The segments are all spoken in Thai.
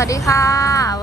วัสดีค่ะ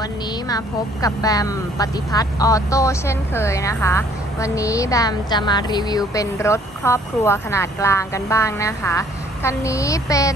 วันนี้มาพบกับแบมปฏิพัฒน์ออโต้เช่นเคยนะคะ วันนี้แบมจะมารีวิวเป็นรถครอบครัวขนาดกลางกันบ้างนะคะ คันนี้เป็น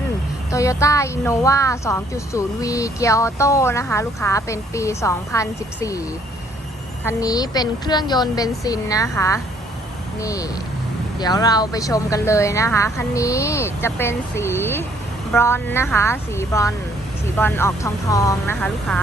Toyota Innova 2.0V เกียร์ออโต้นะคะ ลูกค้าเป็นปี 2014 คันนี้เป็นเครื่องยนต์เบนซินนะคะ นี่ เดี๋ยวเราไปชมกันเลยนะคะ คันนี้จะเป็นสีบรอนนะคะ สีบรอน สีบอนซ์ออกทองทองนะคะ ลูกค้า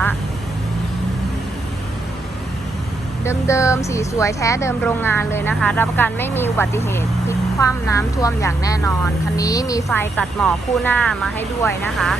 เดิมๆ สีสวยแท้เดิมโรงงานเลยนะคะ รับประกันไม่มีอุบัติเหตุพลิกคว่ำน้ำท่วมอย่างแน่นอน คันนี้มีไฟตัดหมอกคู่หน้ามาให้ด้วยนะคะ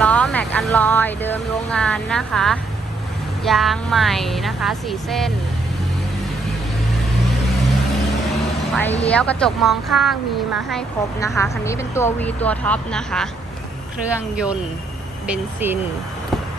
ล้อแม็กอันลอยเดิมโรงงานนะคะ ยางใหม่นะคะสี่เส้นไฟเลี้ยวกระจกมองข้างมีมาให้ครบนะคะ คันนี้เป็นตัว V ตัวท็อปนะคะ เครื่องยนต์ เบนซิน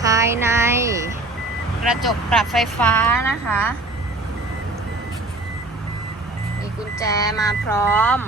ภายใน กระจกปรับไฟฟ้านะคะ มีกุญแจมาพร้อม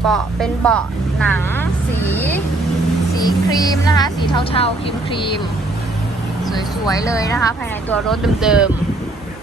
เบาะเป็นเบาะหนังสี สีครีมนะคะ สีเทาๆ ครีมครีมๆสวยๆเลยนะคะ ภายในตัวรถเดิม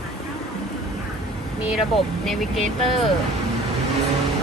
ๆ มีระบบ Navigator ใช้ง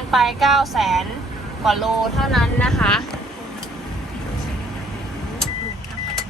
านไป9 0 0แสนกว่าโลเท่านั้นนะคะ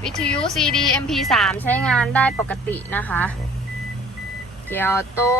วิทยุ CD MP3 ใช้งานได้ปกตินะคะ เกียร์โต้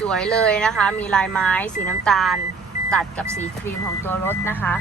สวยๆเลยนะคะ มีลายไม้สีน้ำตาลตัดกับสีครีมของตัวรถนะคะ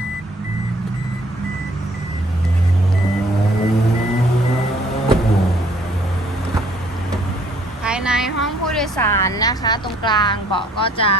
ายในห้องผู้โดยสารนะคะ ตรงกลางเบาะก็จะ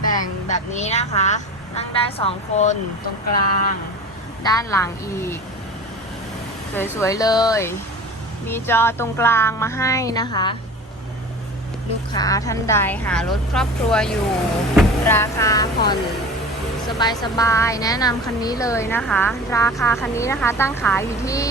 แบ่งแบบนี้นะคะ นั่งได้สองคนตรงกลาง ด้านหลังอีก สวยๆเลย มีจอตรงกลางมาให้นะคะ ลูกค้าท่านใดหารถครอบครัวอยู่ ราคาผ่อนสบายๆ แนะนำคันนี้เลยนะคะ ราคาคันนี้นะคะตั้งขายอยู่ที่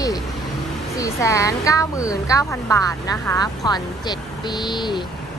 499,000 บาทนะคะ ผ่อน 7 ปี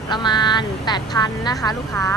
ประมาณ 8,000 นะคะ ลูกค้า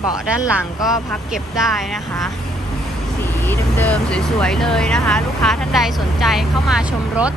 เบาะด้านหลังก็พับเก็บได้นะคะ สีเดิมๆ สวยๆ เลยนะคะ ลูกค้าท่านใดสนใจเข้ามาชมรถ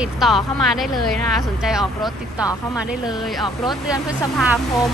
ติดต่อเข้ามาได้เลยนะคะ สนใจออกรถติดต่อเข้ามาได้เลย ออกรถเดือนพฤษภาคม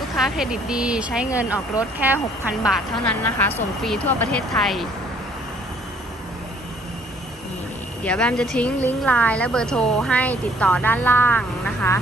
ลูกค้าเครดิตดีใช้เงินออกรถแค่ 6,000 บาทเท่านั้นนะคะ ส่งฟรีทั่วประเทศไทย เดี๋ยวแบมจะทิ้งลิงก์ไลน์และเบอร์โทรให้ติดต่อด้านล่างนะคะ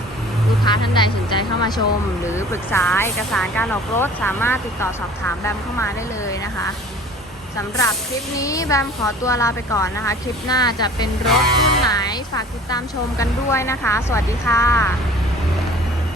ลูกค้าท่านใดสนใจเข้ามาชม หรือปรึกษาเอกสารการออกรถสามารถติดต่อสอบถามแบมเข้ามาได้เลยนะคะสำหรับคลิปนี้แบมขอตัวลาไปก่อนนะคะ คลิปหน้าจะเป็นรถรุ่นไหนฝากติดตามชมกันด้วยนะคะ สวัสดีค่ะ